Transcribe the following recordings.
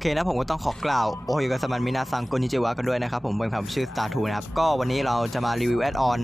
เคนะผมก็ต้องขอกล่าวโอโยกสมันมินาซังโกนิจิวะกันด้วยนะครับผมเป็นผมชื่อ Star 2นะครับก็วันนี้เราจะมารีวิวแอดออน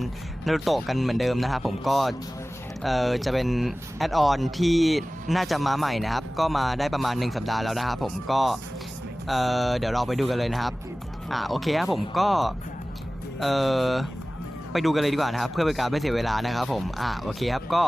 นารูโตะกันเหมือนเดิมนะครับผมก็เอ่อจะเป็นแอดออนที่น่าจะมาใหม่นะครับ ก็มาได้ประมาณ 1 สัปดาห์แล้วนะครับผมก็เอ่อเดี๋ยวเราไปดูกันเลยนะครับอ่าโอเคครับผมก็เอ่อไปดูกันเลยดีกว่านะครับ เพื่อเป็นการไม่เสียเวลานะครับผมอ่าโอเคครับก็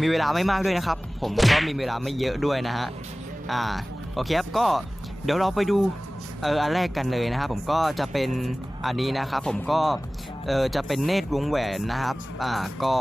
มีเวลาไม่มากด้วยนะครับ ผมก็มีเวลาไม่เยอะด้วยนะฮะอ่าโอเคครับก็ เดี๋ยวเราไปดูเอออันแรกกันเลยนะครับผมก็จะเป็นอันนี้นะครับผมก็เออจะเป็นเนตรวงแหวนนะครับอ่าก็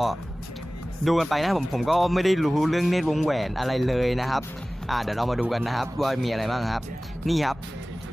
ดูกันไปนะผมผมก็ไม่ได้รู้เรื่องเนตรวงแหวนอะไรเลยนะครับอ่าเดี๋ยวเรามาดูกันนะครับว่ามีอะไรบ้างครับ นี่ครับ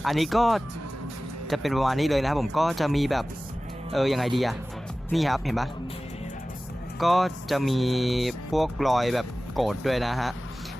อันนี้ก็จะเป็นประมาณนี้เลยนะครับผมก็จะมีแบบเออยังไงดีอะนี่ครับเห็นปะก็จะมีพวกรอยแบบโกรธด้วยนะฮะ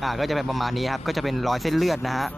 อ่าก็จะเป็นประมาณนี้ครับก็จะเป็นรอยเส้นเลือดนะฮะ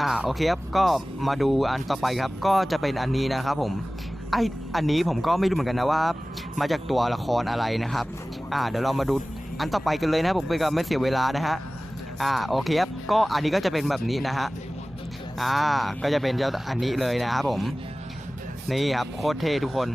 อ่าโอเคครับก็มาดูอันต่อไปครับ ก็จะเป็นอันนี้นะครับผมไออันนี้ผมก็ไม่รู้เหมือนกันนะว่า มาจากตัวละครอะไรนะครับ อ่า เดี๋ยวเรามาดูอันต่อไปกันเลยนะครับผมเป็นการไม่เสียเวลานะฮะอ่าโอเคครับก็อันนี้ก็จะเป็นแบบนี้นะฮะอ่าก็จะเป็นเจ้าอันนี้เลยนะครับผม นี่ครับโคตรเท่ทุกคน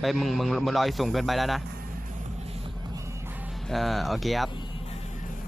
ไปมึงมึงมึงลอยสูงเกินไปแล้วนะเออโอเคครับ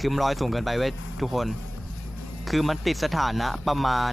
คือมันลอยสูงเกินไปเว้ยทุกคน คือมันติดสถานะประมาณ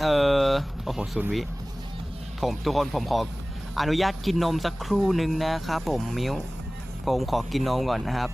เออโอ้โหศูนย์วิ ผมทุกคนผมขออนุญาตกินนมสักครู่หนึ่งนะครับผมมิวผมขอกินนมก่อนนะครับ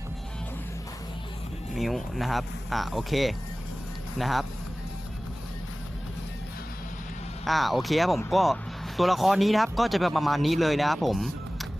มิวนะครับ อ่าโอเคนะครับ อ่าโอเคครับผมก็ตัวละครนี้นะครับก็จะเป็นประมาณนี้เลยนะครับผม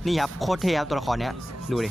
นี่ครับโคตรเท่ครับตัวละครเนี้ยดูดิ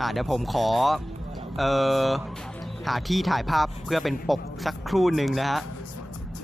อ่าเดี๋ยวผมขอ เอ่อ หาที่ถ่ายภาพเพื่อเป็นปกสักครู่หนึ่งนะฮะ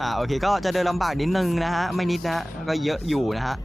อ่าโอเคก็จะเดินลำบากนิดนึงนะฮะไม่นิดนะฮะก็เยอะอยู่นะฮะ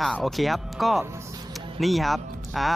อ่าโอเคครับก็นี่ครับอ่า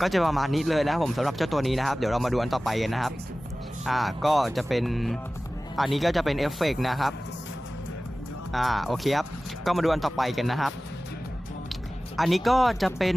ก็จะประมาณนี้เลยนะครับผมสำหรับเจ้าตัวนี้นะครับ เดี๋ยวเรามาดูอันต่อไปกันนะครับอ่าก็จะเป็นอันนี้ก็จะเป็นเอฟเฟกต์นะครับอ่าโอเคครับก็มาดูอันต่อไปกันนะครับ อันนี้ก็จะเป็น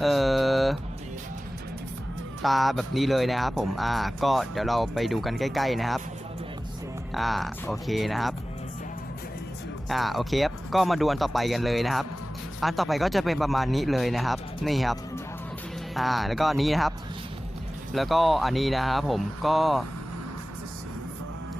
เอ่อ ตาแบบนี้เลยนะครับผมอ่าก็เดี๋ยวเราไปดูกันใกล้ ๆนะครับอ่าโอเคนะครับอ่าโอเคครับก็มาดูอันต่อไปกันเลยนะครับ อันต่อไปก็จะเป็นประมาณนี้เลยนะครับนี่ครับอ่าแล้วก็อันนี้นะครับ แล้วก็อันนี้นะครับผมก็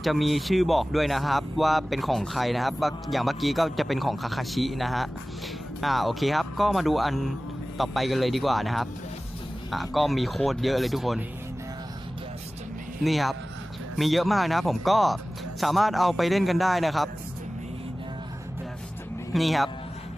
จะมีชื่อบอกด้วยนะครับว่าเป็นของใครนะครับ อย่างเมื่อกี้ก็จะเป็นของคาคาชินะฮะอ่าโอเคครับ ก็มาดูอันต่อไปกันเลยดีกว่านะครับ อะก็มีโคตรเยอะเลยทุกคน นี่ครับ มีเยอะมากนะครับผมก็สามารถเอาไปเล่นกันได้นะครับ นี่ครับ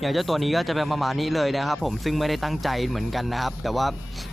อย่างเจ้าตัวนี้ก็จะเป็นประมาณนี้เลยนะครับ ผมซึ่งไม่ได้ตั้งใจเหมือนกันนะครับ แต่ว่า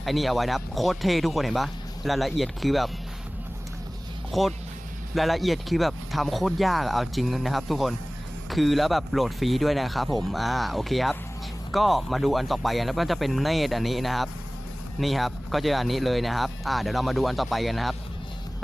ไอ้นี่เอาไว้นะครับโคตรเท่ทุกคนเห็นปะรายละเอียดคือแบบโคตรรายละเอียดคือแบบทำโคตรยากเอาจริงนะครับ ทุกคนคือแล้วแบบโหลดฟรีด้วยนะครับผมอ่าโอเคครับก็มาดูอันต่อไปกันแล้วก็จะเป็นเนตอันนี้นะครับ นี่ครับก็จะอันนี้เลยนะครับอ่าเดี๋ยวเรามาดูอันต่อไปกันนะครับ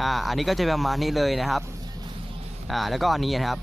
อ่าอันนี้ก็จะประมาณนี้เลยนะครับอ่าแล้วก็อันนี้นะครับ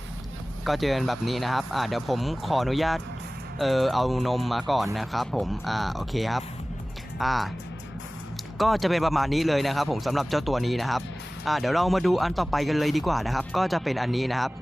ก็จะเป็นแบบนี้นะครับอ่าเดี๋ยวผมขออนุญาตเออเอานมมาก่อนนะครับผมอ่าโอเคครับอ่าก็จะเป็นประมาณนี้เลยนะครับ ผมสำหรับเจ้าตัวนี้นะครับอ่าเดี๋ยวเรามาดูอันต่อไปกันเลยดีกว่านะครับ ก็จะเป็นอันนี้นะครับ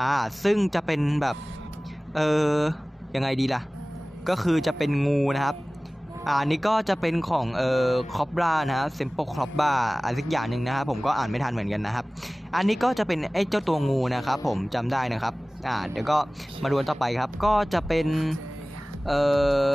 อ่าซึ่งจะเป็นแบบเออยังไงดีล่ะ ก็คือจะเป็นงูนะครับ อันนี้ก็จะเป็นของเอ่อคอปรานะฮะเซมโปคอปราอะไรสักอย่างหนึ่งนะครับผมก็อ่านไม่ทันเหมือนกันนะครับ อันนี้ก็จะเป็นไอ้เจ้าตัวงูนะครับ ผมจำได้นะครับ อ่าเดี๋ยวก็มาดูต่อไปครับ ก็จะเป็นเอ่อ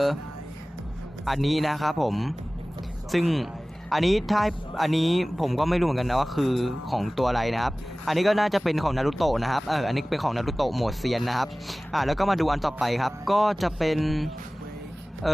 อันนี้นะครับผมซึ่งอันนี้ถ้าอันนี้ผมก็ไม่รู้เหมือนกันนะว่าคือของตัวอะไรนะครับ อันนี้ก็น่าจะเป็นของนารุโตะนะครับเอออันนี้เป็นของนารุโตะโหมดเซียนนะครับ อ่าแล้วก็มาดูอันต่อไปครับ ก็จะเป็น เอ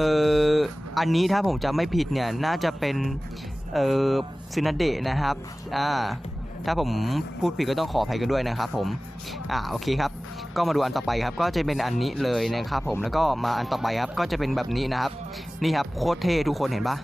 ออันนี้ถ้าผมจำไม่ผิดเนี่ยน่าจะเป็นเออซินาเดะนะครับอ่าถ้าผมพูดผิดก็ต้องขออภัยกันด้วยนะครับผมอ่าโอเคครับ ก็มาดูอันต่อไปครับ ก็จะเป็นอันนี้เลยนะครับผมแล้วก็มาอันต่อไปครับ ก็จะเป็นแบบนี้นะครับ นี่ครับโคตรเท่ทุกคนเห็นปะ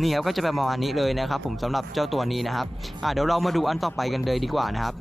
นี่ครับก็จะเป็นประมาณนี้เลยนะครับ ผมสำหรับเจ้าตัวนี้นะครับอ่าเดี๋ยวเรามาดูอันต่อไปกันเลยดีกว่านะครับ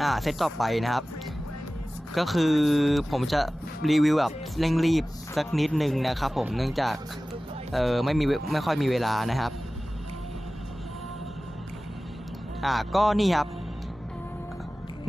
อ่าเซตต่อไปนะครับ ก็คือผมจะรีวิวแบบเร่งรีบสักนิดนึงนะครับผมเนื่องจากเออไม่มีไม่ค่อยมีเวลานะครับอ่าก็นี่ครับ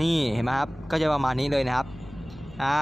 นี่เห็นไหมครับก็จะประมาณนี้เลยนะครับอ่า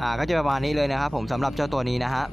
อ่าก็จะประมาณนี้เลยนะครับ ผมสำหรับเจ้าตัวนี้นะฮะ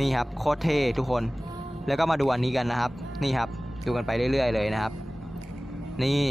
นี่ครับโคตรเท่ทุกคนแล้วก็มาดูอันนี้กันนะครับ นี่ครับ ดูกันไปเรื่อย ๆ เลยนะครับ นี่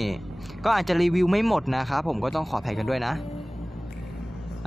ก็อาจจะรีวิวไม่หมดนะครับ ผมก็ต้องขออภัยกันด้วยนะ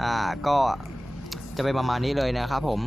อ่าก็จะเป็นประมาณนี้เลยนะครับผม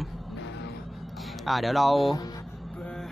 อ่าเดี๋ยวเรา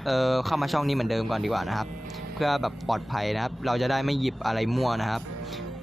เอ่อเข้ามาช่องนี้เหมือนเดิมก่อนดีกว่านะครับ เพื่อแบบปลอดภัยนะครับ เราจะได้ไม่หยิบอะไรมั่วนะครับ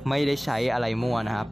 ไม่ได้ใช้อะไรมั่วนะครับ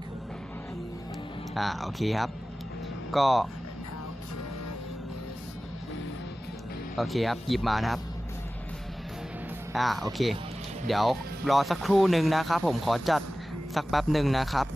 อ่าโอเคครับ ก็โอเคครับหยิบมานะครับอ่าโอเค เดี๋ยวรอสักครู่หนึ่งนะครับ ผมขอจัดสักแป๊บหนึ่งนะครับ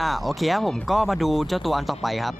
อ่าโอเคครับผมก็มาดูเจ้าตัวอันต่อไปครับ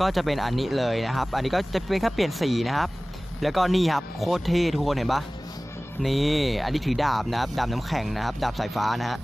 ก็จะเป็นอันนี้เลยนะครับ อันนี้ก็จะเป็นแค่เปลี่ยนสีนะครับ แล้วก็นี่ครับโคตรเท่ทุกคนเห็นปะนี่อันนี้ถือดาบนะครับดาบน้ำแข็งนะครับ ดาบสายฟ้านะฮะ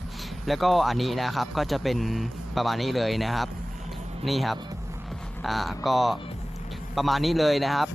แล้วก็อันนี้นะครับก็จะเป็นประมาณนี้เลยนะครับ นี่ครับอ่าก็ประมาณนี้เลยนะครับ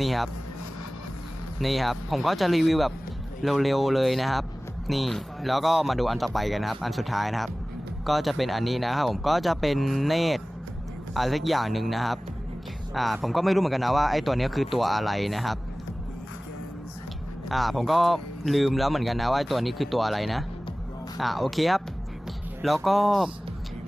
นี่ครับ นี่ครับผมก็จะรีวิวแบบเร็วๆเลยนะครับ นี่แล้วก็มาดูอันต่อไปกันนะครับ อันสุดท้ายนะครับ ก็จะเป็นอันนี้นะครับผมก็จะเป็นเนตอะไรสักอย่างหนึ่งนะครับอ่าผมก็ไม่รู้เหมือนกันนะว่าไอ้ตัวนี้คือตัวอะไรนะครับอ่าผมก็ลืมแล้วเหมือนกันนะว่าตัวนี้คือตัวอะไรนะอ่าโอเคครับ แล้วก็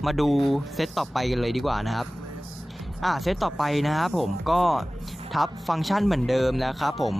มาดูเซตต่อไปกันเลยดีกว่านะครับอ่าเซตต่อไปนะครับผมก็ทับฟังก์ชันเหมือนเดิมนะครับผม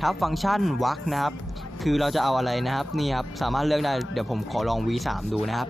ทับฟังก์ชันวักนะครับ คือเราจะเอาอะไรนะครับนี่ครับสามารถเลือกได้เดี๋ยวผมขอลอง V3 ดูนะครับ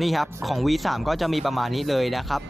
นี่ครับของ V3 ก็จะมีประมาณนี้เลยนะครับ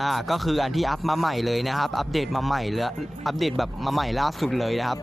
อ่าก็คืออันที่อัพมาใหม่เลยนะครับ อัปเดตมาใหม่เลยอัปเดตแบบมาใหม่ล่าสุดเลยนะครับ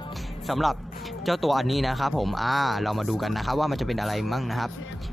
สำหรับเจ้าตัวอันนี้นะครับผมอ่าเรามาดูกันนะครับว่ามันจะเป็นอะไรมั่งนะครับ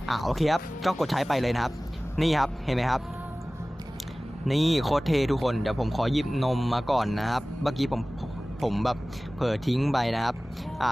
อ่าโอเคครับก็กดใช้ไปเลยนะครับ นี่ครับเห็นไหมครับ นี่โคตรเททุกคนเดี๋ยวผมขอหยิบนมมาก่อนนะครับ เมื่อกี้ผมผมแบบเผลอทิ้งไปนะครับอ่า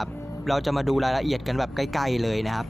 เราจะมาดูรายละเอียดกันแบบใกล้ ๆเลยนะครับ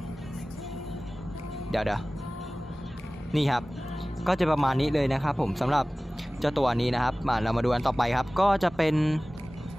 เดี๋ยวเดี๋ยว นี่ครับ ก็จะประมาณนี้เลยนะครับผมสำหรับเจ้าตัวนี้นะครับมาเรามาดูอันต่อไปครับ ก็จะเป็น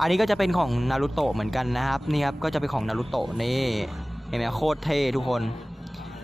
อันนี้ก็จะเป็นของนารูโตะเหมือนกันนะครับนี่ครับก็จะเป็นของนารูโตะนี่เห็นไหมโคตรเท่ทุกคน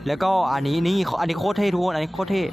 แล้วก็อันนี้นี่อันนี้โคตรเท่ทุกคนอันนี้โคตรเท่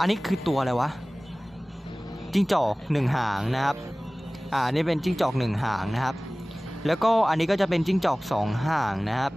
อันนี้คือตัวอะไรวะจิ้งจอกหนึ่งหางนะครับอ่านี่เป็นจิ้งจอกหนึ่งหางนะครับ แล้วก็อันนี้ก็จะเป็นจิ้งจอกสองหางนะครับ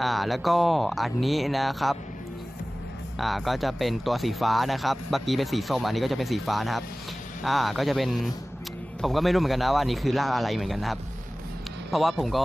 อ่าแล้วก็อันนี้นะครับ อ่าก็จะเป็นตัวสีฟ้านะครับเมื่อกี้เป็นสีส้มอันนี้ก็จะเป็นสีฟ้านะครับอ่าก็จะเป็นผมก็ไม่รู้เหมือนกันนะว่านี้คือร่างอะไรเหมือนกันนะครับ เพราะว่าผมก็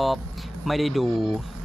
ไม่ได้ดู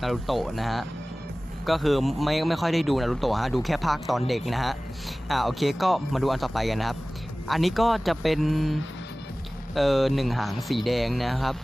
นารูโตะนะฮะก็คือไม่ไม่ค่อยได้ดูนารูโตะฮะดูแค่ภาคตอนเด็กนะฮะอ่าโอเคก็มาดูอันต่อไปกันนะครับ อันนี้ก็จะเป็นเออหนึ่งหางสีแดงนะครับ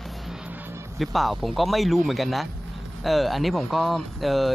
หรือเปล่าผมก็ไม่รู้เหมือนกันนะเอออันนี้ผมก็เออ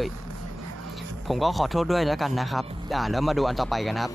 ผมก็ขอโทษด้วยแล้วกันนะครับ อ่าแล้วมาดูอันต่อไปกันครับ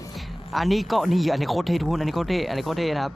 อันนี้ก็นี่อันนี้โคตรเท่ทุกคนอันนี้โคตรเท่อันนี้โคตรเท่นะครับ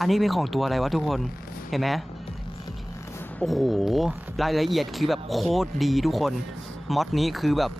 อันนี้เป็นของตัวอะไรวะทุกคนเห็นไหมโอ้โหรายละเอียดคือแบบโคตรดีทุกคนมอดนี้คือแบบ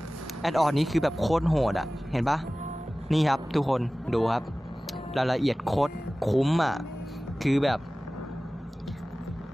แอดออนนี้คือแบบโคตรโหดอะ่ะ เห็นปะนี่ครับทุกคนดูครับรายละเอียดโคตรคุ้มอะ่ะคือแบบ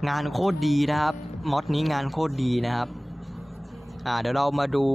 งานโคตรดีนะครับมอดนี้งานโคตรดีนะครับ อ่าเดี๋ยวเรามาดู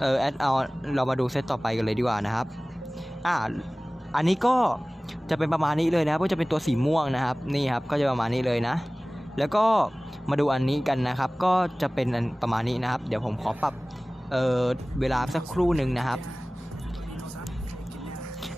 เออแอดเอาเรามาดูเซตต่อไปกันเลยดีกว่านะครับอ่าอันนี้ก็จะเป็นประมาณนี้เลยนะครับก็จะเป็นตัวสีม่วงนะครับนี่ครับก็จะประมาณนี้เลยนะ แล้วก็มาดูอันนี้กันนะครับ ก็จะเป็นอันประมาณนี้นะครับ เดี๋ยวผมขอปรับเออเวลาสักครู่หนึ่งนะครับ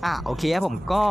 อ่าโอเคครับผมก็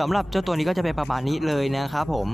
สำหรับเจ้าตัวนี้ก็จะเป็นประมาณนี้เลยนะครับผม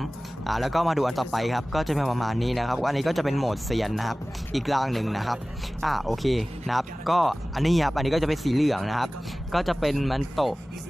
อ่าแล้วก็มาดูอันต่อไปครับก็จะเป็นประมาณนี้นะครับอันนี้ก็จะเป็นโหมดเซียนนะครับ อีกร่างหนึ่งนะครับอ่าโอเคนะครับ ก็อันนี้ครับอันนี้ก็จะเป็นสีเหลืองนะครับ ก็จะเป็นมันโต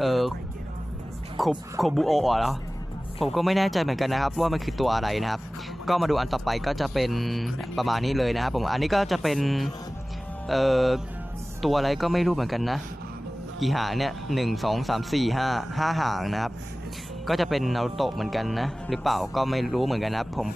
เอ่อโคโคบูโอะเหรอผมก็ไม่แน่ใจเหมือนกันนะครับ ว่ามันคือตัวอะไรนะครับ ก็มาดูอันต่อไปก็จะเป็นประมาณนี้เลยนะครับผมอันนี้ก็จะเป็นเอ่อตัวอะไรก็ไม่รู้เหมือนกันนะ กี่หางเนี่ยหนึ่งสองสามสี่ห้าห้าหางนะครับ ก็จะเป็นนารูโตะเหมือนกันนะ หรือเปล่าก็ไม่รู้เหมือนกันนะครับผม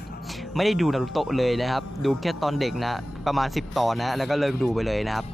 ไม่ได้ดูนารูโตะเลยนะครับ ดูแค่ตอนเด็กนะ ประมาณ 10 ตอนนะ แล้วก็เลิกดูไปเลยนะครับ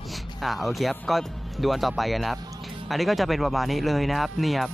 อ่าโอเคครับก็ดูอันต่อไปกันนะครับ อันนี้ก็จะเป็นประมาณนี้เลยนะครับนี่ครับ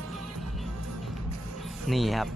นี่ครับ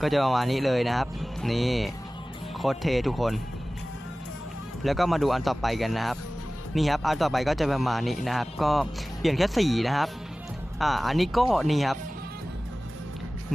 ก็จะประมาณนี้เลยนะครับ นี่โคตรเททุกคน แล้วก็มาดูอันต่อไปกันนะครับ นี่ครับอันต่อไปก็จะประมาณนี้นะครับ ก็เปลี่ยนแค่สีนะครับอ่าอันนี้ก็นี่ครับ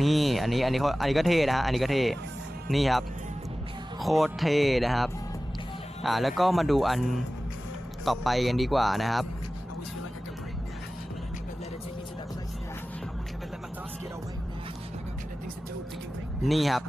นี่อันนี้อันนี้เขาอันนี้ก็เท่นะฮะอันนี้ก็เท่นี่ครับ โคตรเท่นะครับอ่าแล้วก็มาดูอันต่อไปกันดีกว่านะครับนี่ครับ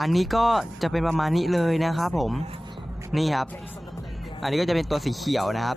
อันนี้ก็จะเป็นประมาณนี้เลยนะครับผม นี่ครับ อันนี้ก็จะเป็นตัวสีเขียวนะครับ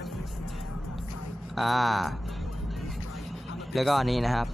อ่า แล้วก็อันนี้นะครับ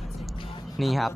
นี่ครับ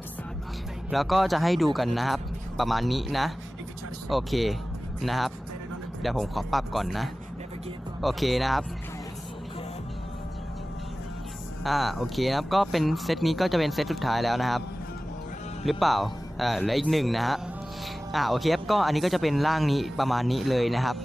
แล้วก็จะให้ดูกันนะครับ ประมาณนี้นะ โอเคนะครับ เดี๋ยวผมขอปรับก่อนนะ โอเคนะครับ อ่าโอเคนะครับก็เป็นเซตนี้ก็จะเป็นเซตสุดท้ายแล้วนะครับ หรือเปล่าอ่าเลืออีกหนึ่งนะฮะอ่าโอเคครับก็อันนี้ก็จะเป็นร่างนี้ประมาณนี้เลยนะครับ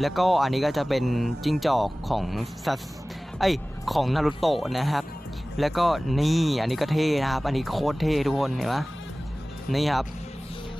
แล้วก็อันนี้ก็จะเป็นจิ้งจอกของซัสไอของนารุโตะนะครับ แล้วก็นี่อันนี้ก็เท่นะครับ อันนี้โคตรเท่ทุกคนเห็นไหม นี่ครับ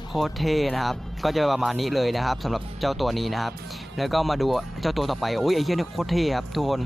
โคตรเท่นะครับ ก็จะประมาณนี้เลยนะครับสำหรับเจ้าตัวนี้นะครับ แล้วก็มาดูเจ้าตัวต่อไปโอ้ยไอ้เหี้ยนี่โคตรเท่ครับทุกคน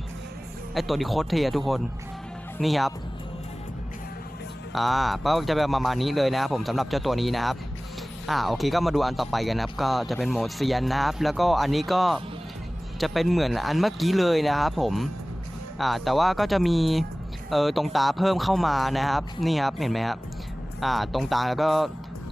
ไอ้ตัวนี้โคตรเท่ทุกคนนี่ครับอ่าก็จะเป็นประมาณนี้เลยนะครับผมสำหรับเจ้าตัวนี้นะครับอ่าโอเคก็มาดูอันต่อไปกันนะครับ ก็จะเป็นโหมดเซียนนะครับ แล้วก็อันนี้ก็จะเป็นเหมือนอันเมื่อกี้เลยนะครับผมอ่าแต่ว่าก็จะมีเออตรงตาเพิ่มเข้ามานะครับ นี่ครับเห็นไหมครับ อ่าตรงตาแล้วก็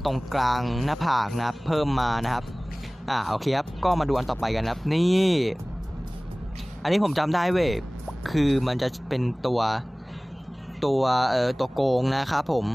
ตรงกลางหน้าผากนะครับ เพิ่มมานะครับอ่าโอเคครับก็มาดูอันต่อไปกันนะครับนี่ อันนี้ผมจำได้เว้ยคือมันจะเป็นตัวตัวเอ่อตัวโกงนะครับผม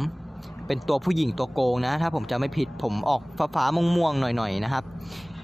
เป็นตัวผู้หญิงตัวโกงนะ ถ้าผมจะไม่ผิดผมออกฟ้าฟ้าม่วงๆหน่อยๆนะครับ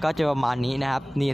ก็จะประมาณนี้นะครับ นี่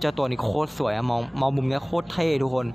เจ้าตัวนี้โคตรสวยอะมองมองมุมเนี้ยโคตรเท่ทุกคน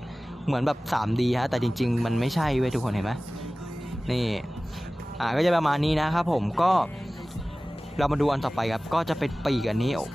เหมือนแบบ 3D ฮะแต่จริง ๆ มันไม่ใช่เว้ยทุกคนเห็นไหมนี่ อ่าก็จะประมาณนี้นะครับผมก็เรามาดูอันต่อไปครับ ก็จะเป็นปีกอันนี้โอ้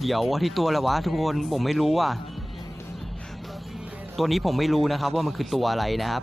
เดี๋ยวว่าที่ตัวอะไรวะทุกคนผมไม่รู้ว่ะตัวนี้ผมไม่รู้นะครับว่ามันคือตัวอะไรนะครับ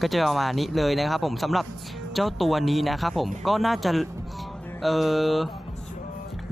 ก็จะประมาณนี้เลยนะครับ ผมสำหรับเจ้าตัวนี้นะครับผมก็น่าจะเออ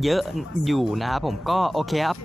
เยอะอยู่นะครับผมก็โอเคครับ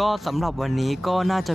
ก็สำหรับวันนี้ก็น่าจะ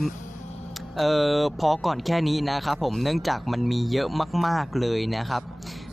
เออพอก่อนแค่นี้นะครับผมเนื่องจากมันมีเยอะมาก ๆเลยนะครับ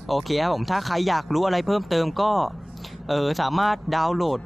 โอเคครับผมถ้าใครอยากรู้อะไรเพิ่มเติมก็เออสามารถดาวน์โหลด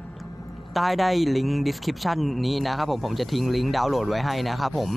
ใต้ได้ลิงก์ description นี้นะครับผมผมจะทิ้งลิงก์ดาวน์โหลดไว้ให้นะครับผม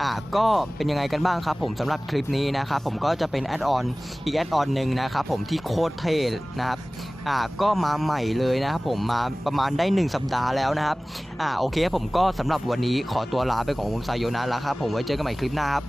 อ่าก็เป็นยังไงกันบ้างครับผมสำหรับคลิปนี้นะครับผมก็จะเป็นแอดออนอีกแอดออนหนึ่งนะครับผมที่โคตรเท่นะครับ อ่าก็มาใหม่เลยนะครับผมมาประมาณได้ 1 สัปดาห์แล้วนะครับอ่าโอเคผมก็สำหรับวันนี้ขอตัวลาไปของผมไซโยนาระครับผมไว้เจอกันใหม่คลิปหน้าครับ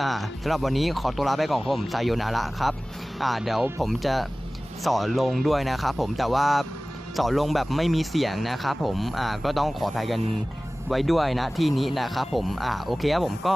อ่าสำหรับวันนี้ขอตัวลาไปก่อนของผมไซโยนาระครับอ่าเดี๋ยวผมจะสอนลงด้วยนะครับผมแต่ว่าสอนลงแบบไม่มีเสียงนะครับผมอ่าก็ต้องขออภัยกันไว้ด้วยนะที่นี้นะครับผมอ่าโอเคครับผมก็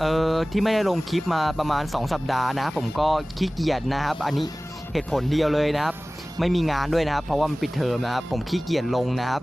เอ่อที่ไม่ได้ลงคลิปมาประมาณ 2 สัปดาห์นะผมก็ขี้เกียจนะครับ อันนี้ เหตุผลเดียวเลยนะครับ ไม่มีงานด้วยนะครับ เพราะว่ามันปิดเทอมนะครับ ผมขี้เกียจลงนะครับ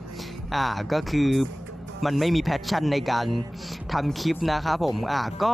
อ่าก็คือมันไม่มีแพชชั่นในการทำคลิปนะครับผมอ่าก็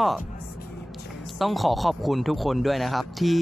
ต้องขอขอบคุณทุกคนด้วยนะครับ ที่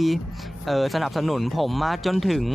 เออสนับสนุนผมมาจนถึง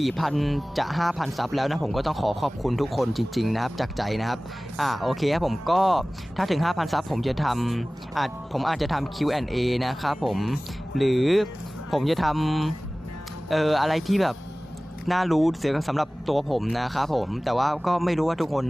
4,000 จะ 5,000 ซับแล้วนะผมก็ต้องขอขอบคุณทุกคนจริง ๆ นะครับ จากใจนะครับ อ่าโอเคครับผมก็ถ้าถึง 5,000 ซับผมจะทำอาจผมอาจจะทำ Q&A นะครับผมหรือผมจะทำ เอออะไรที่แบบน่ารู้เสียสำหรับตัวผมนะครับผม แต่ว่าก็ไม่รู้ว่าทุกคน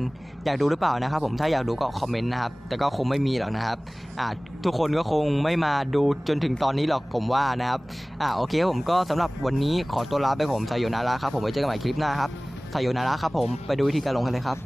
อยากดูหรือเปล่านะครับผมถ้าอยากดูก็คอมเมนต์นะครับ แต่ก็คงไม่มีหรอกนะครับอ่าทุกคนก็คงไม่มาดูจนถึงตอนนี้หรอกผมว่านะครับอ่าโอเคผมก็สำหรับวันนี้ขอตัวลาไปผมไซโยนาระครับผมไว้เจอกันใหม่คลิปหน้าครับไซโยนาระครับผมไปดูวิธีการลงกันเลยครับ